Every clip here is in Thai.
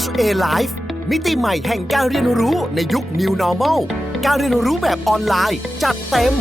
HA Life มิติใหม่แห่งการเรียนรู้ในยุค New Normal การเรียนรู้แบบออนไลน์ จัดเต็ม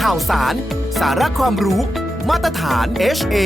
ข่าวสาร สาระความรู้ มาตรฐาน HA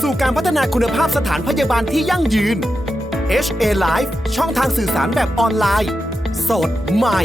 สู่การพัฒนาคุณภาพสถานพยาบาลที่ยั่งยืน HA Live ช่องทางสื่อสารแบบออนไลน์ สดใหม่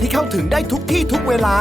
ที่เข้าถึงได้ทุกที่ทุกเวลา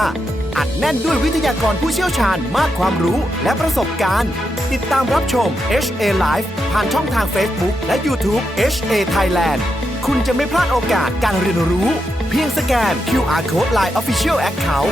อัดแน่นด้วยวิทยากรผู้เชี่ยวชาญมากความรู้และประสบการณ์ ติดตามรับชม HA Live ผ่านช่องทาง Facebook และ YouTube HA Thailand คุณจะไม่พลาดโอกาสการเรียนรู้ เพียงสแกน QR Code Line Official Account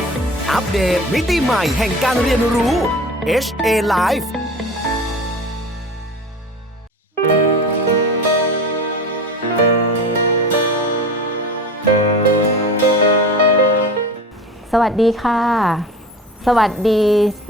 อัปเดตมิติใหม่แห่งการเรียนรู้ HA Live สวัสดีค่ะ สวัสดี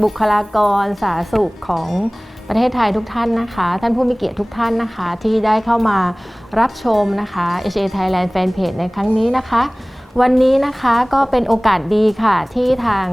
บุคลากรสาธารณสุขของ ประเทศไทยทุกท่านนะคะ ท่านผู้มีเกียรติทุกท่านนะคะ ที่ได้เข้ามารับชมนะคะ HA Thailand Fanpage ในครั้งนี้นะคะ วันนี้นะคะก็เป็นโอกาสดีค่ะที่ทาง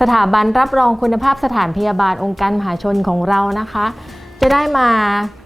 สถาบันรับรองคุณภาพสถานพยาบาลองค์การมหาชนของเรานะคะ จะได้มา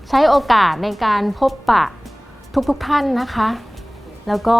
ใช้โอกาสในการพบปะทุกๆทท่านนะคะ แล้วก็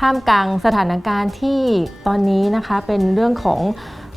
ท่ามกลางสถานการณ์ที่ตอนนี้นะคะเป็นเรื่องของ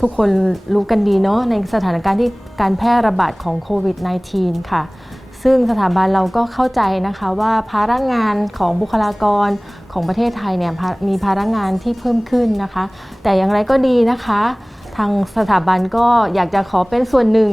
ทุกคนรู้กันดีเนาะในสถานการณ์ที่การแพร่ระบาดของโควิด -19 ค่ะ ซึ่งสถาบันเราก็เข้าใจนะคะว่าภาระงานของบุคลากรของประเทศไทยเนี่ยมีภาระงานที่เพิ่มขึ้นนะคะ แต่อย่างไรก็ดีนะคะ ทางสถาบันก็อยากจะขอเป็นส่วนหนึ่ง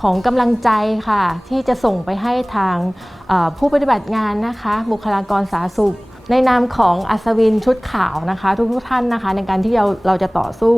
ของกำลังใจค่ะ ที่จะส่งไปให้ทางผู้ปฏิบัติงานนะคะ บุคลากรสาธารณสุข ในนามของอัศวินชุดขาวนะคะทุกๆท่านนะคะ ในการที่เราเราจะต่อสู้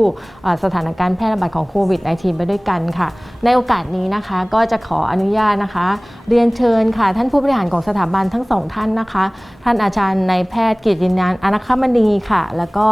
สถานการณ์แพร่ระบาดของโควิด -19 ไปด้วยกันค่ะ ในโอกาสนี้นะคะก็จะขออนุญาตนะคะ เรียนเชิญค่ะ ท่านผู้บริหารของสถาบันทั้งสองท่านนะคะ ท่านอาจารย์นายแพทย์กิตินานอนัคมณีค่ะ แล้วก็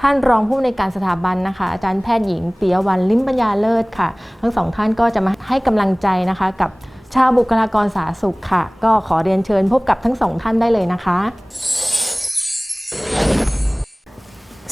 ท่านรองผู้ในการสถาบันนะคะ อาจารย์แพทย์หญิงปิยวันลิมปัญญาเลิศค่ะ ทั้งสองท่านก็จะมาให้กำลังใจนะคะกับ ชาวบุคลากรสาธารณสุขค่ะ ก็ขอเรียนเชิญพบกับทั้งสองท่านได้เลยนะคะ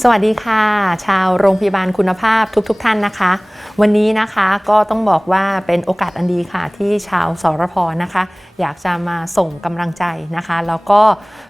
สวัสดีค่ะ ชาวโรงพยาบาลคุณภาพทุกๆทท่านนะคะ วันนี้นะคะก็ต้องบอกว่าเป็นโอกาสอันดีค่ะที่ชาวสรพนะคะ อยากจะมาส่งกำลังใจนะคะแล้วก็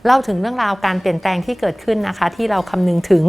เล่าถึงเรื่องราวการเปลี่ยนแปลงที่เกิดขึ้นนะคะ ที่เราคำนึงถึง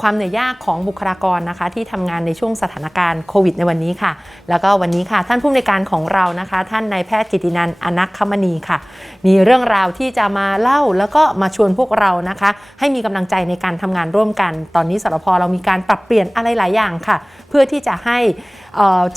ความเหนื่อยยากของบุคลากรนะคะ ที่ทำงานในช่วงสถานการณ์โควิดในวันนี้ค่ะ แล้วก็วันนี้ค่ะ ท่านผู้ในวยการของเรานะคะ ท่านนายแพทย์กิตินันอนักคมณีค่ะ มีเรื่องราวที่จะมาเล่าแล้วก็มาชวนพวกเรานะคะ ให้มีกำลังใจในการทำงานร่วมกัน ตอนนี้สรพเรามีการปรับเปลี่ยนอะไรหลายอย่างค่ะ เพื่อที่จะให้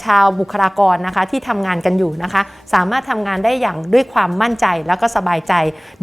ชาวบุคลากรนะคะที่ทำงานกันอยู่นะคะ สามารถทำงานได้อย่างด้วยความมั่นใจแล้วก็สบายใจ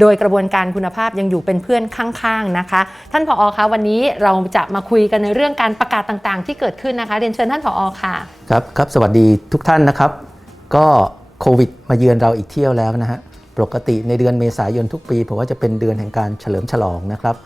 โดยกระบวนการคุณภาพยังอยู่เป็นเพื่อนข้างๆนะคะ ท่านผอคะวันนี้เราจะมาคุยกันในเรื่องการประกาศต่างๆ ที่เกิดขึ้นนะคะเรียนเชิญท่านผอค่ะครับครับสวัสดีทุกท่านนะครับ ก็โควิดมาเยือนเราอีกเที่ยวแล้วนะฮะปกติในเดือนเมษายนทุกปีผมว่าจะเป็นเดือนแห่งการเฉลิมฉลองนะครับ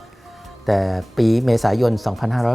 แต่ปีเมษายน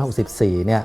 2564 เนี่ย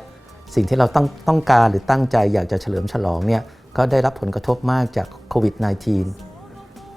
สิ่งที่เราต้องต้องการหรือตั้งใจอยากจะเฉลิมฉลองเนี่ยก็ได้รับผลกระทบมากจากโควิด -19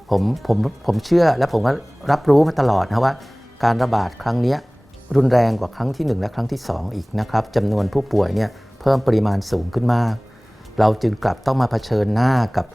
ผมผมผมเชื่อและผมก็รับรู้มาตลอดนะว่า การระบาดครั้งนี้รุนแรงกว่าครั้งที่ 1 และครั้งที่ 2 อีกนะครับจำนวนผู้ป่วยเนี่ยเพิ่มปริมาณสูงขึ้นมาก เราจึงกลับต้องมาเผชิญหน้ากับ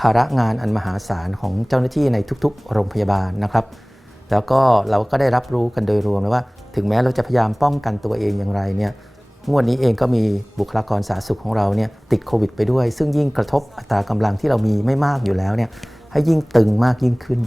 ภาระงานอันมหาศาลของเจ้าหน้าที่ในทุกๆ โรงพยาบาลนะครับ แล้วก็เราก็ได้รับรู้กันโดยรวมแล้วว่า ถึงแม้เราจะพยายามป้องกันตัวเองอย่างไรเนี่ยงวดนี้เองก็มีบุคลากรสาธารณสุขของเราเนี่ยติดโควิดไปด้วย ซึ่งยิ่งกระทบอัตรากำลังที่เรามีไม่มากอยู่แล้วเนี่ย ให้ยิ่งตึงมากยิ่งขึ้น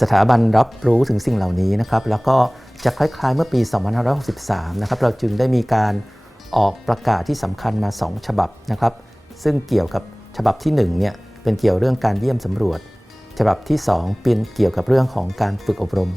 สถาบันรับรู้ถึงสิ่งเหล่านี้นะครับแล้วก็จะคล้ายๆเมื่อปี 2563 นะครับเราจึงได้มีการออกประกาศที่สำคัญมา 2 ฉบับนะครับซึ่งเกี่ยวกับฉบับที่1เนี่ยเป็นเกี่ยวเรื่องการเยี่ยมสำรวจ ฉบับที่ 2 เป็นเกี่ยวกับเรื่องของการฝึกอบรม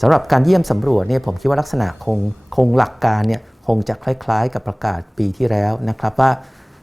สำหรับการเยี่ยมสำรวจเนี่ยผมคิดว่าลักษณะคงคงหลักการเนี่ยคงจะคล้ายๆ กับประกาศปีที่แล้วนะครับว่า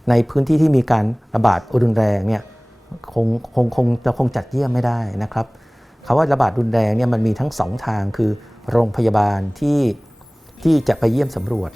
ในพื้นที่ที่มีการระบาดรุนแรงเนี่ย คงคงคงเราคงจัดเยี่ยมไม่ได้นะครับคำว่าระบาดรุนแรงเนี่ยมันมีทั้งสองทางคือโรงพยาบาลที่ที่จะไปเยี่ยมสำรวจ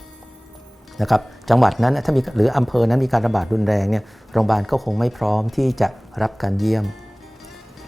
นะครับจังหวัดนั้นถ้ามีหรืออำเภอนั้นมีการระบาดรุนแรงเนี่ยโรงพยาบาลก็คงไม่พร้อมที่จะรับการเยี่ยม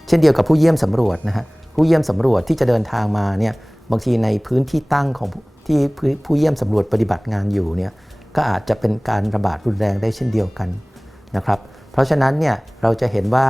เช่นเดียวกับผู้เยี่ยมสำรวจนะฮะผู้เยี่ยมสำรวจที่จะเดินทางมาเนี่ยบางทีในพื้นที่ตั้งของที่ผู้ผู้เยี่ยมสำรวจปฏิบัติงานอยู่เนี่ยก็อาจจะเป็นการระบาดรุนแรงได้เช่นเดียวกันนะครับ เพราะฉะนั้นเนี่ยเราจะเห็นว่า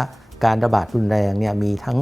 การระบาดรุนแรงเนี่ยมีทั้ง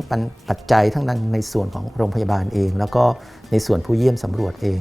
ปัจจัยทั้งในส่วนของโรงพยาบาลเอง แล้วก็ในส่วนผู้เยี่ยมสำรวจเอง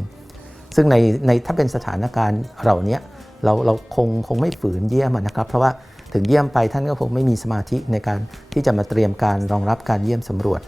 ซึ่งในในถ้าเป็นสถานการณ์เหล่านี้เราเราคงคงไม่ฝืนเยี่ยมนะครับ เพราะว่าถึงเยี่ยมไปท่านก็คงไม่มีสมาธิในการที่จะมาเตรียมการรองรับการเยี่ยมสำรวจ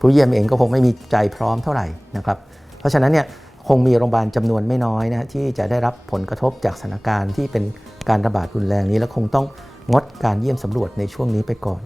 ผู้เยี่ยมเองก็คงไม่มีใจพร้อมเท่าไหร่นะครับ เพราะฉะนั้นเนี่ยคงมีโรงพยาบาลจำนวนไม่น้อยนะที่จะได้รับผลกระทบจากสถานการณ์ที่เป็นการระบาดรุนแรงนี้ และคงต้อง งดการเยี่ยมสำรวจในช่วงนี้ไปก่อน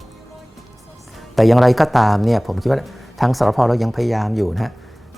แต่อย่างไรก็ตามเนี่ยผมคิดว่าทางสรพเรายังพยายามอยู่นะฮะ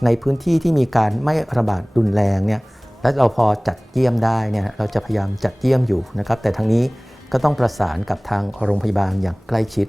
ในพื้นที่ที่มีการไม่ระบาดรุนแรงเนี่ยและเราพอจัดเยี่ยมได้เนี่ยเราจะพยายามจัดเยี่ยมอยู่นะครับ แต่ทางนี้ก็ต้องประสานกับทางโรงพยาบาลอย่างใกล้ชิด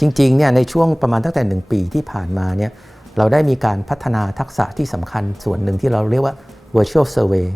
จริงๆเนี่ยในช่วงประมาณตั้งแต่ 1 ปีที่ผ่านมาเนี่ยเราได้มีการพัฒนาทักษะที่สำคัญส่วนหนึ่งที่เราเรียกว่า virtual survey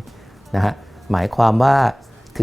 นะฮะหมายความว่า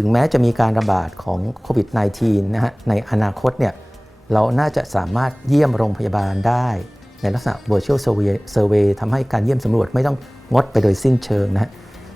ถึงแม้จะมีการระบาดของโควิด -19 นะฮะในอนาคตเนี่ยเราน่าจะสามารถเยี่ยมโรงพยาบาลได้ ในลักษณะ virtual survey, survey ทำให้การเยี่ยมสำรวจไม่ต้องงดไปโดยสิ้นเชิงนะฮะ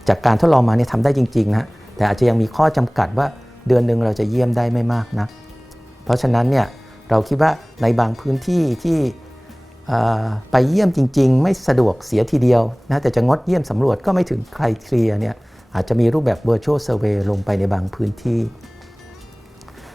จากการทดลองมาเนี่ยทำได้จริงๆนะฮะแต่อาจจะยังมีข้อจำกัดว่าเดือนหนึ่งเราจะเยี่ยมได้ไม่มากนักเพราะฉะนั้นเนี่ยเราคิดว่าในบางพื้นที่ที่ไปเยี่ยมจริง ๆ ไม่สะดวกเสียทีเดียวนะแต่จะงดเยี่ยมสำรวจก็ไม่ถึงใครเคลียร์เนี่ย อาจจะมีรูปแบบ virtual survey ลงไปในบางพื้นที่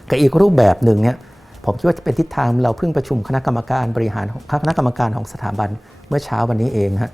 กับอีกรูปแบบหนึ่งเนี่ยผมคิดว่าจะเป็นทิศทางเราเพิ่งประชุมคณะกรรมการบริหารคณะกรรมการของสถาบันเมื่อเช้าวันนี้เองฮะ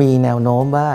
มีแนวโน้มว่า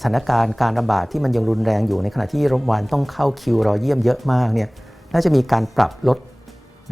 สถานการณ์การระบาดที่มันยังรุนแรงอยู่ในขณะที่โรงพยาบาลต้องเข้าคิวรอเยี่ยมเยอะมากเนี่ยน่าจะมีการปรับลด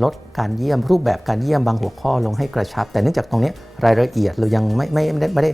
ลดการเยี่ยมรูปแบบการเยี่ยมบางหัวข้อลงให้กระชับ แต่เนื่องจากตรงนี้รายละเอียดเรายังไม่ไม่ไม่ได้ไม่ได้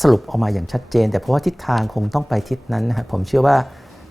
สรุปออกมาอย่างชัดเจน แต่เพราะว่าทิศทางคงต้องไปทิศนั้นนะฮะผมเชื่อว่า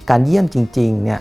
การเยี่ยมจริงๆเนี่ย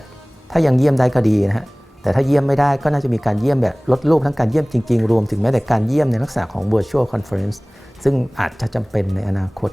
ถ้ายังเยี่ยมได้ก็ดีนะฮะแต่ถ้าเยี่ยมไม่ได้ก็น่าจะมีการเยี่ยมแบบลดรูปทั้งการเยี่ยมจริงๆ รวมถึงแม้แต่การเยี่ยมในลักษณะของ virtual conference ซึ่งอาจจะจำเป็นในอนาคต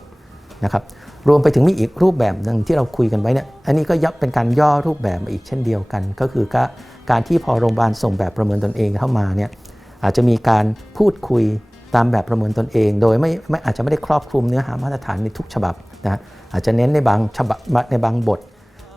นะครับรวมไปถึงมีอีกรูปแบบหนึ่งที่เราคุยกันไว้เนี่ยอันนี้ก็ยับเป็นการย่อรูปแบบมาอีกเช่นเดียวกัน ก็คือกการที่พอโรงพยาบาลส่งแบบประเมินตนเองเข้ามาเนี่ยอาจจะมีการพูดคุย ตามแบบประเมินตนเอง โดยไม่ไม่อาจจะไม่ได้ครอบคลุมเนื้อหามาตรฐานในทุกฉบับนะฮะอาจจะเน้นในบางฉบับในบางบท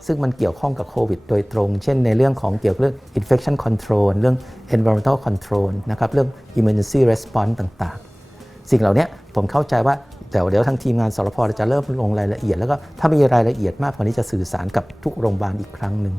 ซึ่งมันเกี่ยวข้องกับโควิดโดยตรง เช่นในเรื่องของเกี่ยวกับเรื่อง infection control เรื่อง environmental control นะครับเรื่อง emergency response ต่างๆ สิ่งเหล่านี้ผมเข้าใจว่าเดี๋ยวเดี๋ยวทางทีมงานสรพจะเริ่มลงรายละเอียด แล้วก็ถ้ามีรายละเอียดมากกว่านี้จะสื่อสารกับทุกโรงพยาบาลอีกครั้งหนึ่ง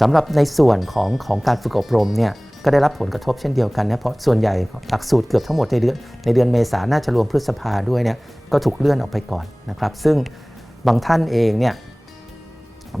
สำหรับในส่วนของของการฝึกอบรมเนี่ย ก็ได้รับผลกระทบเช่นเดียวกันนะเพราะส่วนใหญ่หลักสูตรเกือบทั้งหมดในเดือนในเดือนเมษาน่าจะรวมพฤษภาด้วยเนี่ยก็ถูกเลื่อนออกไปก่อนนะครับ ซึ่งบางท่านเองเนี่ย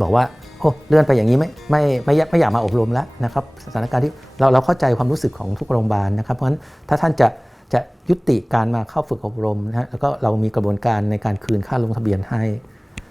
บอกว่าโอ้เลื่อนไปอย่างนี้ไม่ไม่ไม่ไม่อยากมาอบรมแล้วนะครับสถานการณ์ที่เราเราเข้าใจความรู้สึกของทุกโรงพยาบาลนะครับ เพราะฉะนั้นถ้าท่านจะจะยุติการมาเข้าฝึกอบรมนะแล้วก็เรามีกระบวนการในการคืนค่าลงทะเบียนให้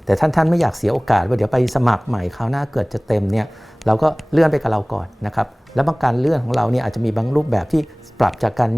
แต่ท่านท่านไม่อยากเสียโอกาสว่าเดี๋ยวไปสมัครใหม่คราวหน้าเกิดจะเต็มเนี่ยเราก็เลื่อนไปกับเราก่อนนะครับ แล้วบางการเลื่อนของเราเนี่ยอาจจะมีบางรูปแบบที่ปรับจากการ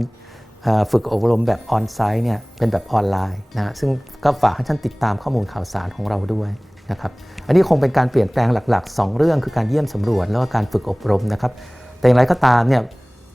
ฝึกอบรมแบบออนไซต์เนี่ยเป็นแบบออนไลน์นะซึ่งก็ฝากให้ท่านติดตามข้อมูลข่าวสารของเราด้วยนะครับอันนี้คงเป็นการเปลี่ยนแปลงหลัก ๆ 2 เรื่องคือการเยี่ยมสำรวจแล้วก็การฝึกอบรมนะครับ แต่อย่างไรก็ตามเนี่ย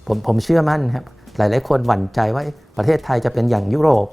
ผมผมเชื่อมั่นครับหลาย ๆ คนหวั่นใจว่าประเทศไทยจะเป็นอย่างยุโรป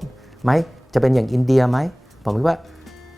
ไหมจะเป็นอย่างอินเดียไหมผมคิดว่า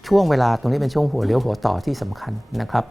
ช่วงเวลาตรงนี้เป็นช่วงหัวเลี้ยวหัวต่อที่สำคัญนะครับ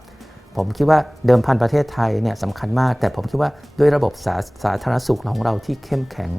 ผมคิดว่าเดิมพันประเทศไทยเนี่ยสำคัญมาก แต่ผมคิดว่าด้วยระบบสาสาธารณสุขของเราที่เข้มแข็ง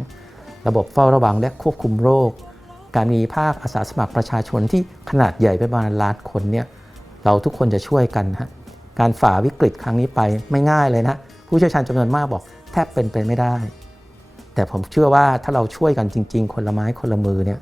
ระบบเฝ้าระวังและควบคุมโรค การมีภาคอาสาสมัครประชาชนที่ขนาดใหญ่ไปประมาณล้านคนเนี่ยเราทุกคนจะช่วยกันฮะการฝ่าวิกฤตครั้งนี้ไปไม่ง่ายเลยนะผู้เชี่ยวชาญจำนวนมากบอกแทบเป็นไปไม่ได้ แต่ผมเชื่อว่าถ้าเราช่วยกันจริง ๆ คนละไม้คนละมือเนี่ย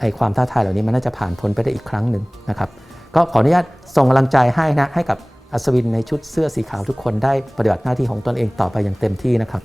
ไอความท้าทายเหล่านี้มันน่าจะผ่านพ้นไปได้อีกครั้งหนึ่งนะครับ ก็ขออนุญาตส่งกำลังใจให้นะให้กับ อัศวินในชุดเสื้อสีขาวทุกคนได้ปฏิบัติหน้าที่ของตนเองต่อไปอย่างเต็มที่นะครับ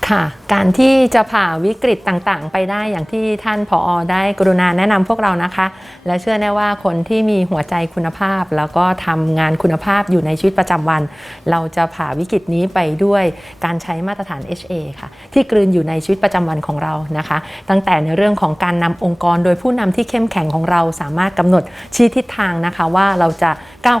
ค่ะ การที่จะผ่าวิกฤตต่างๆ ไปได้อย่างที่ท่านผออได้กรุณาแนะนำพวกเรานะคะ และเชื่อแน่ว่าคนที่มีหัวใจคุณภาพ แล้วก็ทำงานคุณภาพอยู่ในชีวิตประจำวัน เราจะผ่าวิกฤตนี้ไปด้วยการใช้มาตรฐาน HA ค่ะ ที่กลืนอยู่ในชีวิตประจำวันของเรานะคะ ตั้งแต่ในเรื่องของการนำองค์กรโดยผู้นำที่เข้มแข็งของเราสามารถกำหนดชี้ทิศทางนะคะ ว่าเราจะก้าว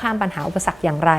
ข้ามปัญหาอุปสรรคอย่างไร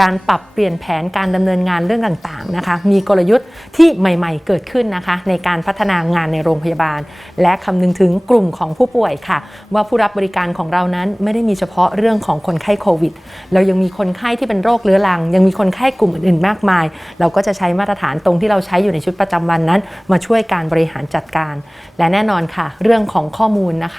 การปรับเปลี่ยนแผนการดำเนินงานเรื่องต่างๆนะคะ มีกลยุทธ์ที่ใหม่หม่เกิดขึ้นนะคะ ในการพัฒนางานในโรงพยาบาล และคำนึงถึงกลุ่มของผู้ป่วยค่ะ ว่าผู้รับบริการของเรานั้นไม่ได้มีเฉพาะเรื่องของคนไข้โควิด เรายังมีคนไข้ที่เป็นโรคเรื้อรัง ยังมีคนไข้กลุ่มอื่นๆ มากมาย เราก็จะใช้มาตรฐานตรงที่เราใช้อยู่ในชุดประจำวันนั้น มาช่วยการบริหารจัดการ และแน่นอนค่ะ เรื่องของข้อมูลนะค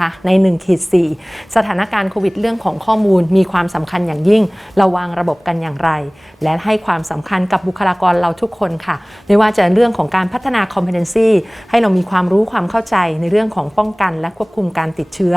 ะใน1ขีด4สถานการณ์โควิด เรื่องของข้อมูลมีความสำคัญอย่างยิ่ง เราวางระบบกันอย่างไร และให้ความสำคัญกับบุคลากรเราทุกคนค่ะ ไม่ว่าจะเรื่องของการพัฒนา competency ให้เรามีความรู้ความเข้าใจในเรื่องของป้องกัน และควบคุมการติดเชื้อ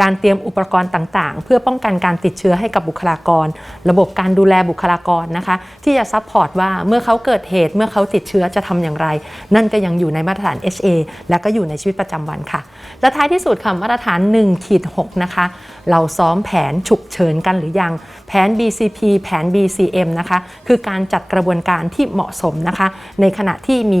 การเตรียมอุปกรณ์ต่าง ๆ เพื่อป้องกันการติดเชื้อให้กับบุคลากร ระบบการดูแลบุคลากรนะคะ ที่จะซัพพอร์ตว่าเมื่อเขาเกิดเหตุเมื่อเขาติดเชื้อจะทำอย่างไร นั่นก็ยังอยู่ในมาตรฐาน HA และก็อยู่ในชีวิตประจำวันค่ะ และท้ายที่สุดค่ะมาตรฐาน1ขีด6นะคะเราซ้อมแผนฉุกเฉินกันหรือยัง แผน BCP แผน BCM นะคะคือการจัดกระบวนการที่เหมาะสมนะคะ ในขณะที่มี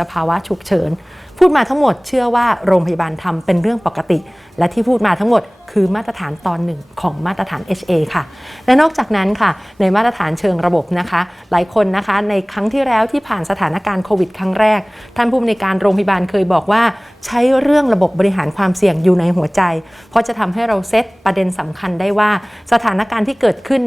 สภาวะฉุกเฉิน พูดมาทั้งหมดเชื่อว่าโรงพยาบาลทำเป็นเรื่องปกติ และที่พูดมาทั้งหมดคือมาตรฐานตอนหนึ่งของมาตรฐาน HA ค่ะ และนอกจากนั้นค่ะ ในมาตรฐานเชิงระบบนะคะ หลายคนนะคะในครั้งที่แล้วที่ผ่านสถานการณ์โควิดครั้งแรก ท่านผู้อำนวยการโรงพยาบาลเคยบอกว่า ใช้เรื่องระบบบริหารความเสี่ยงอยู่ในหัวใจ เพราะจะทำให้เราเซตประเด็นสำคัญได้ว่า สถานการณ์ที่เกิดขึ้น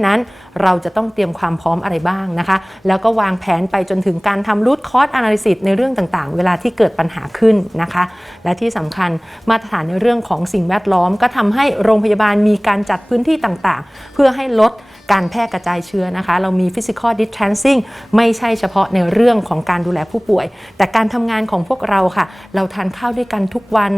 นั้นเราจะต้องเตรียมความพร้อมอะไรบ้างนะคะ แล้วก็วางแผนไปจนถึงการทำรูทคอร์สอนาลิซิสในเรื่องต่างๆ เวลาที่เกิดปัญหาขึ้นนะคะ และที่สำคัญมาตรฐานในเรื่องของสิ่งแวดล้อม ก็ทำให้โรงพยาบาลมีการจัดพื้นที่ต่างๆ เพื่อให้ลดการแพร่กระจายเชื้อนะคะ เรามี physical distancing ไม่ใช่เฉพาะในเรื่องของการดูแลผู้ป่วย แต่การทำงานของพวกเราค่ะ เราทานข้าวด้วยกันทุกวัน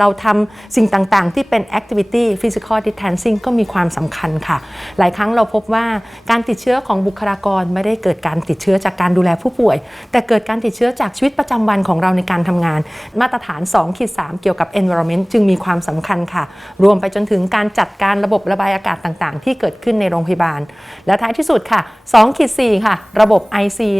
เราทำสิ่งต่างๆ ที่เป็น activity physical distancing ก็มีความสำคัญค่ะ หลายครั้งเราพบว่าการติดเชื้อของบุคลากรไม่ได้เกิดการติดเชื้อจากการดูแลผู้ป่วย แต่เกิดการติดเชื้อจากชีวิตประจำวันของเราในการทำงาน มาตรฐาน2ขีด3เกี่ยวกับ environment จึงมีความสำคัญค่ะ รวมไปจนถึงการจัดการระบบระบายอากาศต่างๆ ที่เกิดขึ้นในโรงพยาบาล และท้ายที่สุดค่ะ2ขีด4ค่ะ ระบบ IC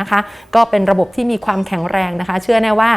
นะคะก็เป็นระบบที่มีความแข็งแรงนะคะ เชื่อแน่ว่า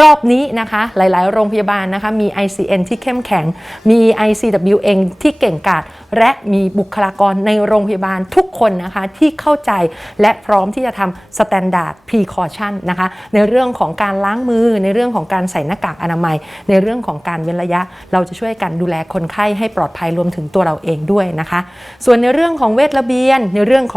รอบนี้นะคะหลาย ๆ โรงพยาบาลนะคะมี ICN ที่เข้มแข็ง มี ICWN ที่เก่งกาจและมีบุคลากรในโรงพยาบาลทุุกคนนะคะที่เข้าใจและพร้อมที่จะทำ standard precaution นะคะในเรื่องของการล้างมือ ในเรื่องของการใส่หน้ากากอนามัย ในเรื่องของการเว้นระยะ เราจะช่วยกันดูแลคนไข้ให้ปลอดภัยรวมถึงตัวเราเองด้วยนะคะ ส่วนในเรื่องของเวชระเบียน ในเรื่องข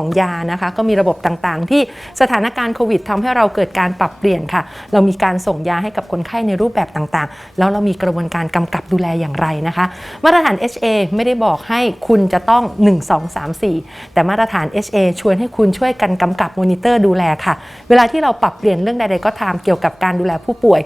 องยานะคะ ก็มีระบบต่างๆ ที่สถานการณ์โควิดทำให้เราเกิดการปรับเปลี่ยนค่ะ เรามีการส่งยาให้กับคนไข้ในรูปแบบต่างๆ แล้วเรามีกระบวนการกำกับดูแลอย่างไรนะคะ มาตรฐาน HA ไม่ได้บอกให้คุณจะต้อง 1 2 3 4 แต่มาาตรฐาน HA ชวนให้คุณช่วยกันกำกับมอนิเตอร์ดูแลค่ะ เวลาที่เราปรับเปลี่ยนเรื่องใดๆก็ตามเกี่ยวกับการดูแลผู้ป่วย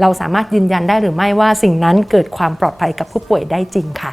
เราสามารถยืนยันได้หรือไม่ว่าสิ่งนั้นเกิดความปลอดภัยกับผู้ป่วยได้จริงค่ะ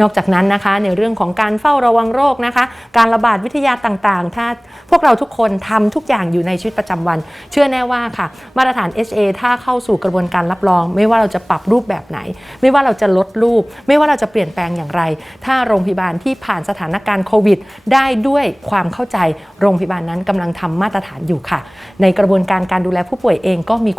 นอกจากนั้นนะคะในเรื่องของการเฝ้าระวังโรคนะคะ การระบาดวิทยาต่างๆ ถ้าพวกเราทุกคนทำทุกอย่างอยู่ในชีวิตประจำวัน เชื่อแน่ว่าค่ะ มาตรฐาน HA ถ้าเข้าสู่กระบวนการรับรอง ไม่ว่าเราจะปรับรูปแบบไหน ไม่ว่าเราจะลดรูป ไม่ว่าเราจะเปลี่ยนแปลงอย่างไร ถ้าโรงพยาบาลที่ผ่านสถานการณ์โควิด ได้ด้วยความเข้าใจโรงพยาบาลนั้นกำลังทำมาตรฐานอยู่ค่ะ ในกระบวนการการดูแลผู้ป่วยเองก็มี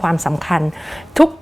ความสำคัญ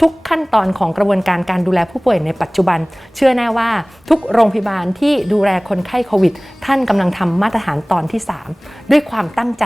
ทุกๆ ขั้นตอนของกระบวนการการดูแลผู้ป่วยในปัจจุบัน เชื่อแน่ว่าทุกโรงพยาบาลที่ดูแลคนไข้โควิด ท่านกำลังทำมาตรฐานตอนที่ 3 ด้วยความตั้งใจ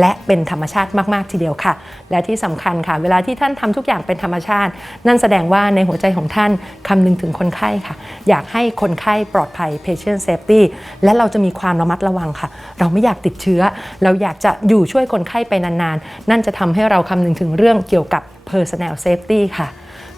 และเป็นธรรมชาติมากๆทีเดียวค่ะ และที่สำคัญค่ะ เวลาที่ท่านทำทุกอย่างเป็นธรรมชาติ นั่นแสดงว่าในหัวใจของท่านคำนึงถึงคนไข้ค่ะ อยากให้คนไข้ปลอดภัย patient safety และเราจะมีความระมัดระวังค่ะ เราไม่อยากติดเชื้อ เราอยากจะอยู่ช่วยคนไข้ไปนานๆ นั่นจะทำให้เราคำนึงถึงเรื่องเกี่ยวกับ personal safety ค่ะ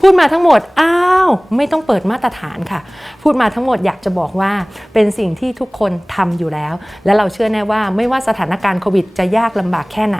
พูดมาทั้งหมด อ้าว ไม่ต้องเปิดมาตรฐานค่ะ พูดมาทั้งหมดอยากจะบอกว่าเป็นสิ่งที่ทุกคนทำอยู่แล้ว และเราเชื่อแน่ว่าไม่ว่าสถานการณ์โควิดจะยากลำบากแค่ไหน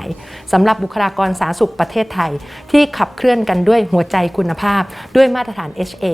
สำหรับบุคลากรสาธารณสุขประเทศไทย ที่ขับเคลื่อนกันด้วยหัวใจคุณภาพ ด้วยมาตรฐาน HA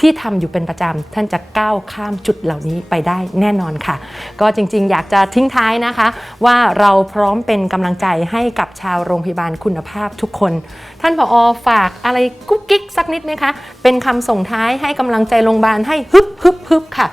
ที่ทำอยู่เป็นประจำท่านจะก้าวข้ามจุดเหล่านี้ไปได้แน่นอนค่ะ ก็จริง ๆ อยากจะทิ้งท้ายนะคะ ว่าเราพร้อมเป็นกำลังใจให้กับชาวโรงพยาบาลคุณภาพทุกคน ท่านผอฝากอะไรกุ๊กกิ๊กสักนิดไหมคะ เป็นคำส่งท้ายให้กำลังใจโรงพยาบาลให้ฮึบฮึบฮึบค่ะ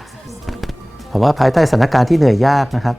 ผมว่าภายใต้สถานการณ์ที่เหนื่อยยากนะครับ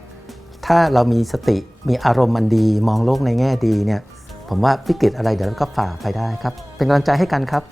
ถ้าเรามีสติมีอารมณ์อันดี มองโลกในแง่ดีเนี่ย ผมว่าวิกฤตอะไรเดี๋ยวเราก็ฝ่าไปได้ครับ เป็นกำลังใจให้กันครับ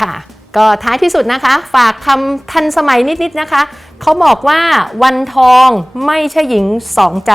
ค่ะ ก็ท้ายที่สุดนะคะ ฝากคำทันสมัยนิดๆนะคะ เขาบอกว่าวันทองไม่ใช่หญิงสองใจ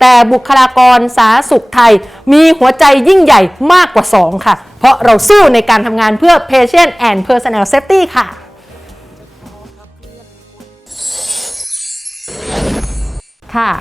แต่บุคลากรสาธารณสุขไทย มีหัวใจยิ่งใหญ่มากกว่า 2 ค่ะ เพราะเราสู้ในการทำงานเพื่อ patient and personnel safety ค่ะค่ะ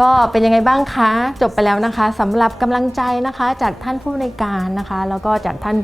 ก็เป็นยังไงบ้างคะ จบไปแล้วนะคะสำหรับกำลังใจนะคะจากท่านผู้ในการนะคะ แล้วก็จากท่าน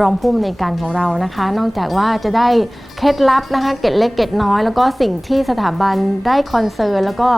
รองผู้ในการของเรานะคะ นอกจากว่าจะได้เคล็ดลับนะคะเกร็ดเล็กเกร็ดน้อย แล้วก็สิ่งที่สถาบันได้คอนเซิร์นแล้วก็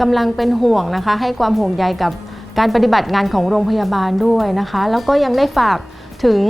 กำลังเป็นห่วงนะคะ ให้ความห่วงใยกับการปฏิบัติงานของโรงพยาบาลด้วยนะคะ แล้วก็ยังได้ฝากถึง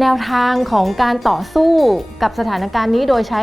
แนวทางของการต่อสู้กับสถานการณ์นี้โดยใช้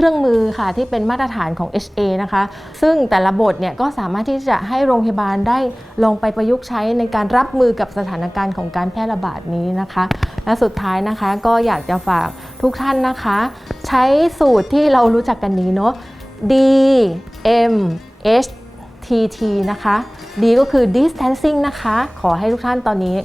เครื่องมือค่ะที่เป็นมาตรฐานของ HA นะคะ ซึ่งแต่ละบทเนี่ยก็สามารถที่จะให้โรงพยาบาลได้ลองไปประยุกต์ใช้ในการรับมือกับสถานการณ์ของการแพร่ระบาดนี้นะคะ และสุดท้ายนะคะก็อยากจะฝากทุกท่านนะคะ ใช้สูตรที่เรารู้จักกันนี้เนาะ D M H T T นะคะ D ก็คือ distancing นะคะ ขอให้ทุกท่านตอนนี้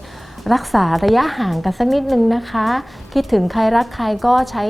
รักษาระยะห่างกันสักนิดนึงนะคะ คิดถึงใครรักใครก็ใช้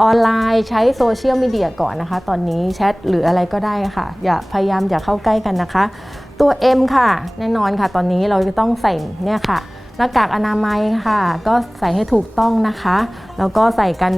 ออออนไลน์ใช้โซเชียลมีเดียก่อนนะคะ ตอนนี้แชทหรืออะไรก็ได้ค่ะ อย่าพยายามอย่าเข้าใกล้กันนะคะ ตัว M ค่ะ แน่นอนค่ะ ตอนนี้เราจะต้องใส่เนี่ยค่ะหน้ากากอนามัยค่ะ ก็ใส่ให้ถูกต้องนะคะ แล้วก็ใส่กัน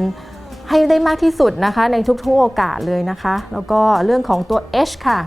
ให้ได้มากที่สุดนะคะ ในทุกๆโอกาสเลยนะคะ แล้วก็เรื่องของตัว H ค่ะ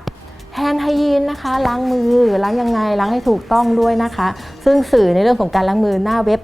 แฮนด์ไฮยีนนะคะล้างมือล้างยังไงล้างให้ถูกต้องด้วยนะคะ ซึ่งสื่อในเรื่องของการล้างมือหน้าเว็บ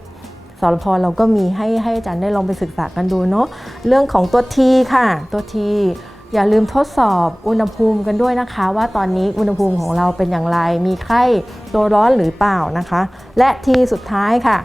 สรพเราก็มีให้ให้อาจารย์ได้ลองไปศึกษากันดูเนาะเรื่องของตัว T ค่ะ ตัว T อย่าลืมทดสอบอุณหภูมิกันด้วยนะคะ ว่าตอนนี้อุณหภูมิของเราเป็นอย่างไร มีไข้ตัวร้อนหรือเปล่านะคะ และ T สุดท้ายค่ะ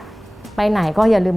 ไปไหนก็อย่าลืม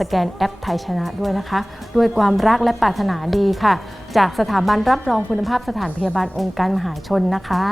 สแกนแอปไทยชนะด้วยนะคะ ด้วยความรักและปรารถนาดีค่ะ จากสถาบันรับรองคุณภาพสถานพยาบาลองค์การมหาชนนะคะ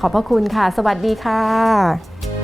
ขอบพระคุณค่ะ สวัสดีค่ะ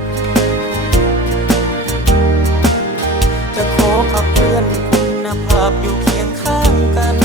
ขอขับเคลื่อนคุณภาพอยู่เคียงข้างกัน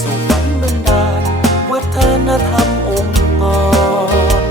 สู่ฝันบันดาลวัฒนธรรมองค์กร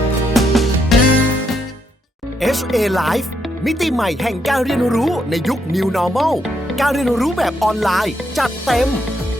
HA Life มิติใหม่แห่งการเรียนรู้ในยุค New Normal การเรียนรู้แบบออนไลน์ จัดเต็ม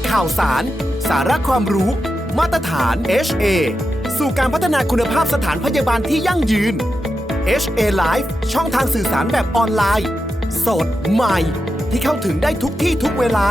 ข่าวสาร สาระความรู้ มาตรฐาน HA สู่การพัฒนาคุณภาพสถานพยาบาลที่ยั่งยืน HA Live ช่องทางสื่อสารแบบออนไลน์ สดใหม่ ที่เข้าถึงได้ทุกที่ทุกเวลา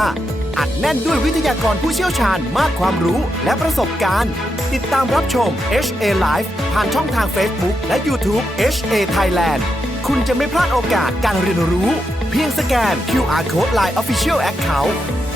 อัดแน่นด้วยวิทยากรผู้เชี่ยวชาญมากความรู้และประสบการณ์ ติดตามรับชม HA Live ผ่านช่องทาง Facebook และ YouTube HA Thailand คุณจะไม่พลาดโอกาสการเรียนรู้ เพียงสแกน QR Code Line Official Account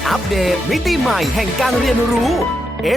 อัปเดตมิติใหม่แห่งการเรียนรู้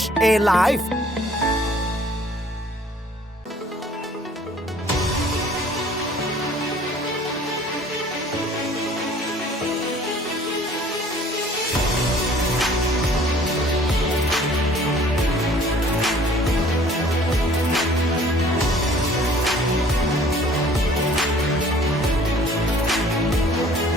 HA Live